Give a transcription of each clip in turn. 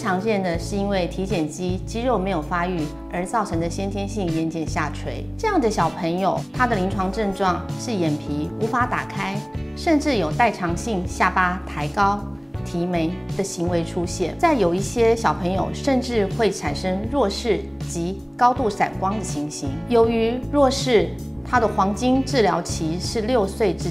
常见的是因为体检肌肌肉没有发育而造成的先天性眼睑下垂。这样的小朋友，他的临床症状是眼皮无法打开，甚至有代偿性下巴抬高、提眉的行为出现。在有一些小朋友，甚至会产生弱视及高度散光的情形。由于弱视，它的黄金治疗期是六岁之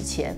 前。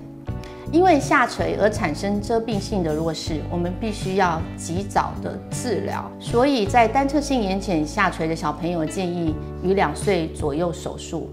因为下垂而产生遮蔽性的弱视，我们必须要及早的治疗。所以在单侧性眼睑下垂的小朋友，建议于两岁左右手术。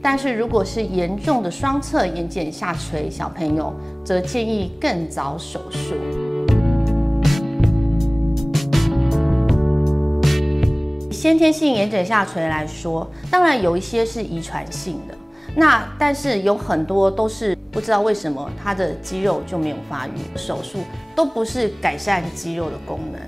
但是如果是严重的双侧眼睑下垂小朋友，则建议更早手术。先天性眼睑下垂来说，当然有一些是遗传性的，那但是有很多都是。不知道为什么他的肌肉就没有发育，手术都不是改善肌肉的功能，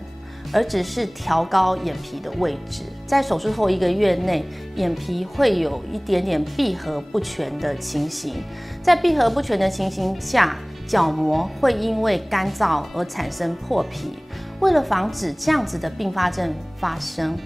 而只是调高眼皮的位置。在手术后一个月内，眼皮会有一点点闭合不全的情形。在闭合不全的情形下，角膜会因为干燥而产生破皮。为了防止这样子的并发症发生，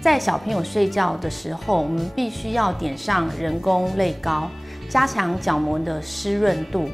在小朋友睡觉的时候，我们必须要点上人工泪膏。加强角膜的湿润度，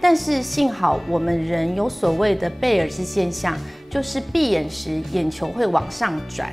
但是幸好我们人有所谓的贝尔氏现象，就是闭眼时眼球会往上转，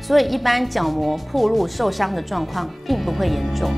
所以一般角膜破露受伤的状况并不会严重。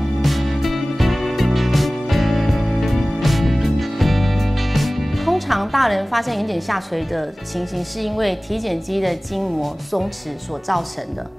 通常大人发现眼睑下垂的情形，是因为体检肌的筋膜松弛所造成的，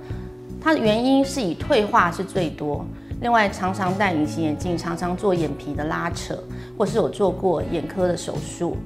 它的原因是以退化是最多。另外，常常戴隐形眼镜，常常做眼皮的拉扯，或是有做过眼科的手术，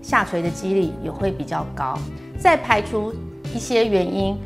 下垂的几率也会比较高。再排除一些原因，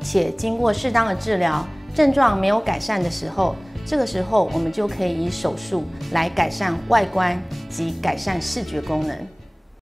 且经过适当的治疗，症状没有改善的时候，这个时候我们就可以以手术来改善外观及改善视觉功能。